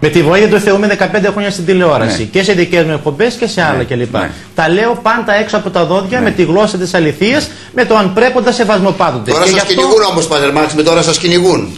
Με τη βοήθεια του Θεού με 15 χρόνια στην τηλεόραση και σε δικές μου εκπομπές και σε άλλα κλπ. ναι. Τα λέω πάντα έξω από τα δόντια με τη γλώσσα της αληθείας, με το αν πρέποντα σεβασμό πάντοτε. Τώρα και, σας γι' αυτό- κυνηγούν όμως, Πάτερ Μάξιμ, τώρα σας κυνηγούν.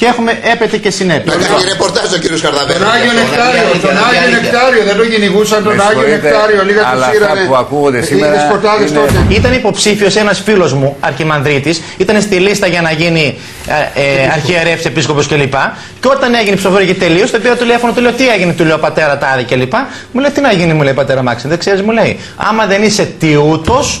Και έχουμε έπεται και συνέπεια. Να κάνει ρεπορτάζ ο κύριος Καρδαβέλη. Τον Άγιο Νεκτάριο, τον Άγιο Νεκτάριο, δεν τον κυνηγούσαν τον Με Άγιο συγχωρείτε, Νεκτάριο, λίγα αλλά του αυτά σύρανε. που ακούγονται σήμερα Οι σπορτάδες είναι- τότε. Ήταν υποψήφιος ένας φίλος μου, Αρχιμανδρίτης, ήταν στη λίστα για να γίνει ε, ε, αρχιερέα, επίσκοπος κλπ. Και όταν έγινε η ψηφοφορία και τελείω, το πήρα τηλέφωνο, του λέω τι έγινε, του λέω πατέρα τάδε κλπ. Μου λέει τι να γίνει, μου λέει πατέρα Μάξιν, δεν ξέρεις, μου λέει. Άμα δεν είσαι τιούτος,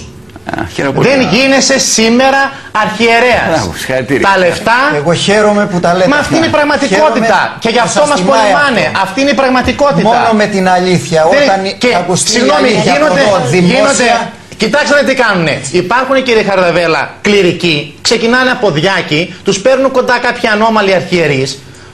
Α, χειροκροτάω. δεν γίνεσαι σήμερα αρχιερέας. Μπράβο, συγχαρητήρια. Τα λεφτά. Εγώ χαίρομαι που τα λέτε. Μα αυτή είναι η αυτά. πραγματικότητα. Χαίρομαι Και γι' που αυτό σας μας τιμάει πολεμάνε. αυτό. Αυτή είναι η πραγματικότητα. Μόνο με την αλήθεια. Δεν- Όταν και, ακουστεί η συγγνώμη, αλήθεια γίνονται, από εδώ, δημόσια, γίνονται, κοιτάξτε να τι κάνουνε. Υπάρχουν κύριε Χαρδαβέλα κληρικοί, ξεκινάνε από διάκι, τους παίρνουν κοντά κάποιοι ανώμαλοι αρχιερείς,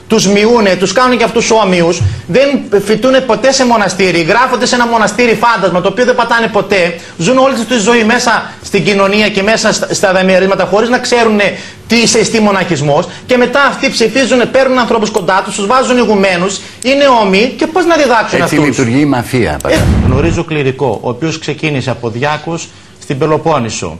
τους μειούνε, τους κάνουν και αυτούς όμοιους, δεν φοιτούν ποτέ σε μοναστήρι, γράφονται σε ένα μοναστήρι φάντασμα το οποίο δεν πατάνε ποτέ, ζουν όλη τους τη ζωή μέσα στην κοινωνία και μέσα στα, στα δαμιαρίσματα χωρίς να ξέρουν τι είσαι τι μοναχισμός και μετά αυτοί ψηφίζουν, παίρνουν ανθρώπους κοντά τους, τους βάζουν ηγουμένους, είναι όμοιοι και πώς να διδάξουν Έτσι αυτούς; λειτουργεί η μαφία. Ε, πατέρα. γνωρίζω κληρικό, ο οποίος ξεκίνησε από διάκος στην Πελοπόννησο.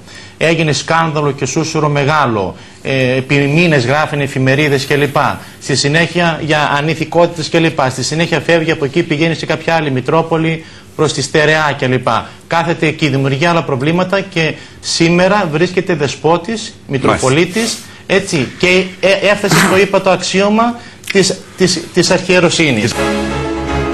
Έγινε σκάνδαλο και σούσουρο μεγάλο. Ε, επί μήνες γράφουν εφημερίδες κλπ. Στη συνέχεια για ανήθικότητες κλπ. Στη συνέχεια φεύγει από εκεί, πηγαίνει σε κάποια άλλη Μητρόπολη προς τη Στερεά κλπ. Κάθεται εκεί, δημιουργεί άλλα προβλήματα και σήμερα βρίσκεται δεσπότης, Μητροπολίτης, έτσι, και ε, έφτασε στο ύπατο αξίωμα της, της, της αρχιεροσύνης.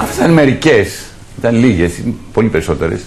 Αυτές ήταν μερικές, ήταν λίγες, πολύ περισσότερες,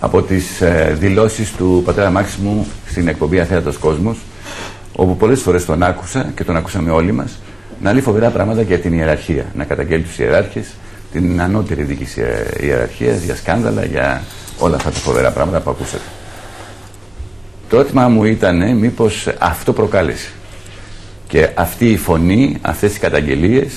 από τις ε, δηλώσεις του πατέρα Μάξιμου στην εκπομπή Αθέατος Κόσμος, όπου πολλές φορές τον άκουσα και τον ακούσαμε όλοι μας, να λέει φοβερά πράγματα για την ιεραρχία, να καταγγέλει τους ιεράρχες, την ανώτερη δίκηση ε, ιεραρχίας, για σκάνδαλα, για όλα αυτά τα φοβερά πράγματα που ακούσατε. Το ερώτημα μου ήταν μήπως αυτό προκάλεσε. Και αυτή η φωνή, αυτές οι καταγγελίες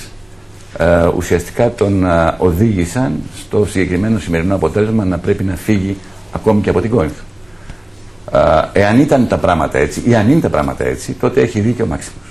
ε, ουσιαστικά τον ε, οδήγησαν στο συγκεκριμένο σημερινό αποτέλεσμα να πρέπει να φύγει ακόμη και από την Κόρινθο. Ε, εάν ήταν τα πράγματα έτσι, ή αν είναι τα πράγματα έτσι, τότε έχει δίκιο ο Μάξιμος.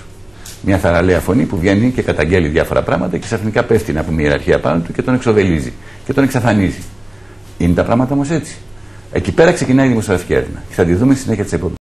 Μια θαραλέα φωνή που βγαίνει και καταγγέλει διάφορα πράγματα και ξαφνικά πέφτει από μια ιεραρχία πάνω του και τον εξοβελίζει και τον εξαφανίζει. Είναι τα πράγματα όμως έτσι. Εκεί πέρα ξεκινάει η δημοσιογραφική έρευνα και θα τη δούμε στη συνέχεια της επόμενη.